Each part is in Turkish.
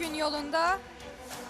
yükün yolunda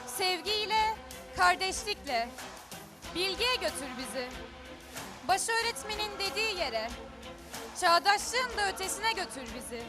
sevgiyle, kardeşlikle bilgiye götür bizi. Baş öğretmenin dediği yere, çağdaşlığın da ötesine götür bizi.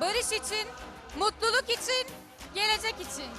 Barış için, mutluluk için, gelecek için.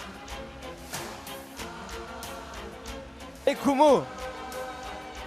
Ve kumu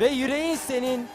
ve yüreğin senin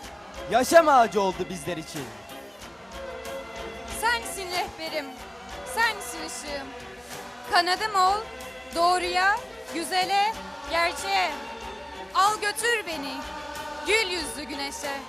yaşam ağacı oldu bizler için. Sensin rehberim, sensin ışığım. Kanadım ol, doğruya, güzele, gerçeğe. Al götür beni, gül yüzlü güneşe.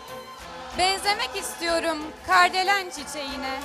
Benzemek istiyorum kardelen çiçeğine.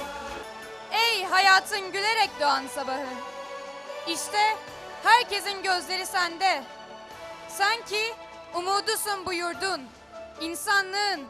Ey hayatın gülerek doğan sabahı. İşte herkesin gözleri sende. Sanki umudusun buyurdun, insanlığın.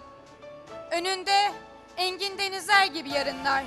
Önünde engin denizler gibi yarınlar.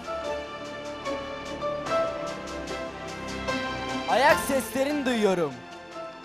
Ayak seslerini duyuyorum.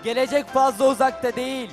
Gelecek fazla uzakta değil.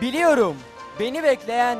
Biliyorum beni bekleyen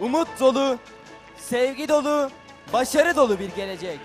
umut dolu, sevgi dolu, başarı dolu bir gelecek.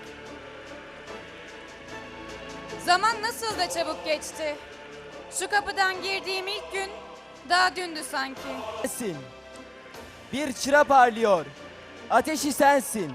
Zaman nasıl da çabuk geçti. Şu kapıdan girdiğim ilk gün daha dündü sanki. Sensin. Bir çıra parlıyor. Ateşi sensin.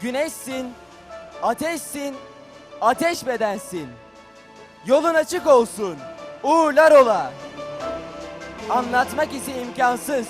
Güneşsin. Ateşsin. Ateş bedensin. Yolun açık olsun. Uğurlar ola. Anlatmak ise imkansız.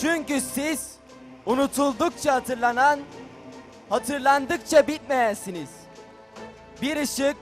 Çünkü siz unutuldukça hatırlanan, hatırlandıkça bitmeyensiniz. Bir ışık,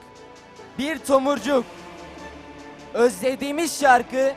bir tomurcuk. Özlediğimiz şarkı,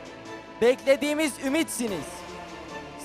beklediğimiz ümitsiniz.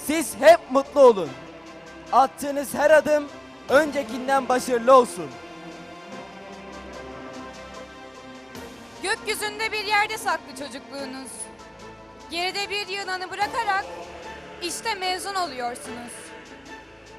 Siz hep mutlu olun. Attığınız her adım öncekinden başarılı olsun. Gökyüzünde bir yerde saklı çocukluğunuz. Geride bir yılanı bırakarak işte mezun oluyorsunuz.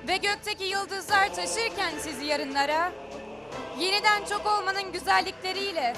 Ve gökteki yıldızlar taşırken sizi yarınlara, yeniden çok olmanın güzellikleriyle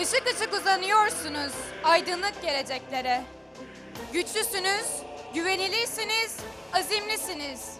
ışık ışık uzanıyorsunuz aydınlık geleceklere. Güçlüsünüz, güvenilirsiniz, azimlisiniz.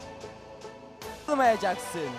Olmayacaksın.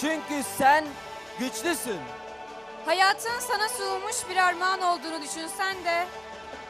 Çünkü sen güçlüsün. Hayatın sana sunulmuş bir armağan olduğunu düşünsen de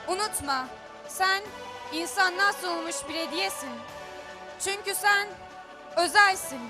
unutma sen insanlığa sunulmuş bir hediyesin. Çünkü sen özelsin.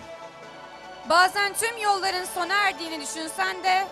Bazen tüm yolların sona erdiğini düşünsen de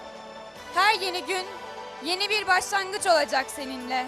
her yeni gün yeni bir başlangıç olacak seninle.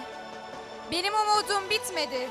Benim umudum bitmedi.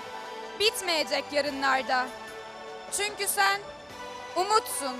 Bitmeyecek yarınlarda. Çünkü sen umutsun.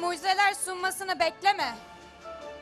Mucizeler sunmasını bekleme.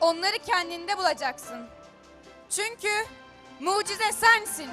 Onları kendinde bulacaksın. Çünkü mucize sensin.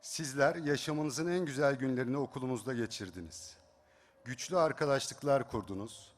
Sizler yaşamınızın en güzel günlerini okulumuzda geçirdiniz. Güçlü arkadaşlıklar kurdunuz.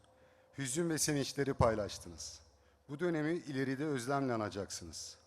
Hüzün ve sevinçleri paylaştınız. Bu dönemi ileride özlemle anacaksınız.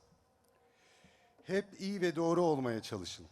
Hep iyi ve doğru olmaya çalışın.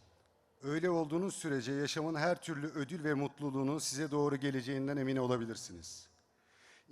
Öyle olduğunuz sürece yaşamın her türlü ödül ve mutluluğunun size doğru geleceğinden emin olabilirsiniz.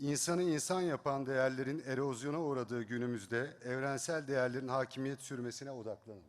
İnsanı insan yapan değerlerin erozyona uğradığı günümüzde evrensel değerlerin hakimiyet sürmesine odaklanın.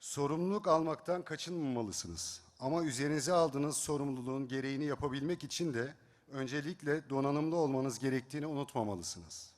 Sorumluluk almaktan kaçınmamalısınız. Ama üzerinize aldığınız sorumluluğun gereğini yapabilmek için de öncelikle donanımlı olmanız gerektiğini unutmamalısınız.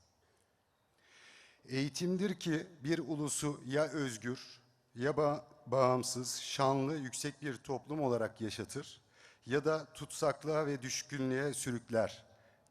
Eğitimdir ki bir ulusu ya özgür ya ba- bağımsız, şanlı, yüksek bir toplum olarak yaşatır ya da tutsaklığa ve düşkünlüğe sürükler,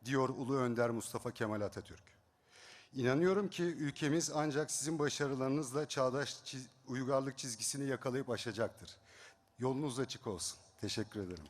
diyor Ulu Önder Mustafa Kemal Atatürk. İnanıyorum ki ülkemiz ancak sizin başarılarınızla çağdaş çiz- uygarlık çizgisini yakalayıp aşacaktır. Yolunuz açık olsun. Teşekkür ederim.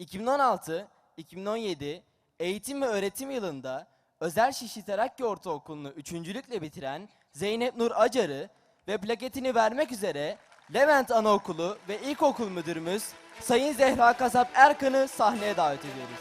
...2016-2017 eğitim ve öğretim yılında Özel Şişli Terakki Ortaokulu'nu üçüncülükle bitiren Zeynep Nur Acar'ı ve plaketini vermek üzere Levent Anaokulu ve İlkokul Müdürümüz Sayın Zehra Kasap Erkan'ı sahneye davet ediyoruz.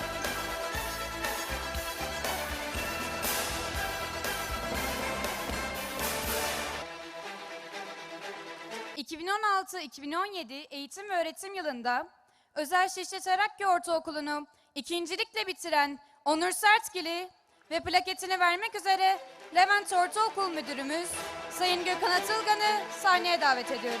...2016-2017 eğitim ve öğretim yılında... ...Özel Şişli Terakki Ortaokulu'nu ikincilikle bitiren Onur Sertgili... ...ve plaketini vermek üzere Levent Ortaokul Müdürümüz Sayın Gökhan Atılgan'ı sahneye davet ediyoruz.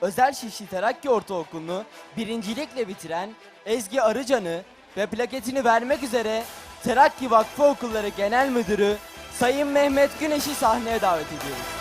Özel Şişli Terakki Ortaokulu'nu birincilikle bitiren Ezgi Arıcan'ı ve plaketini vermek üzere Terakki Vakfı Okulları Genel Müdürü Sayın Mehmet Güneş'i sahneye davet ediyoruz.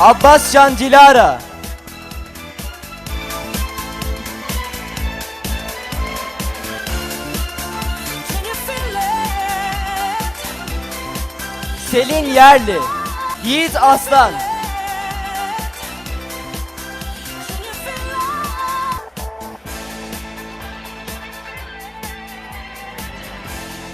Abbas Can Cilara. Selin Yerli. Yiğit Aslan.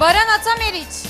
Baran Atameriç.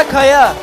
Sıla Kaya.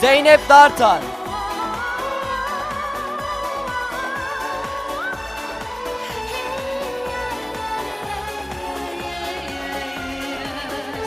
Zeynep Dartan.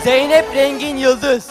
Zeynep Rengin Yıldız.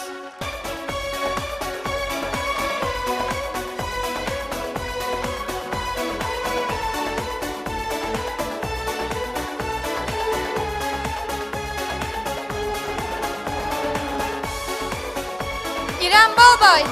İrem Balbay.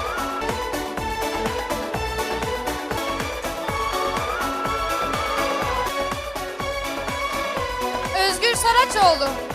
Özgür Saraçoğlu.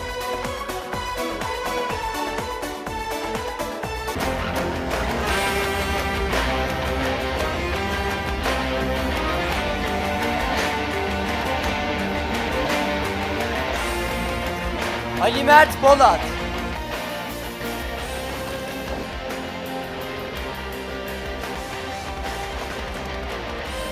Ali Mert Polat.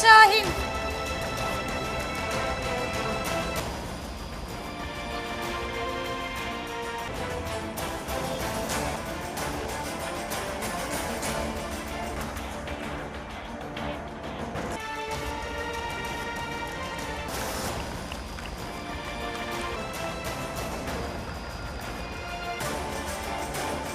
Shaheen.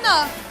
真的。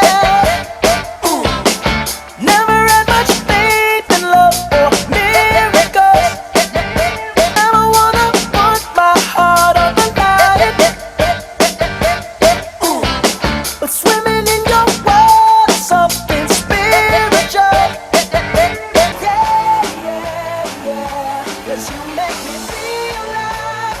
Cause you make me feel alive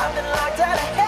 I've been locked out of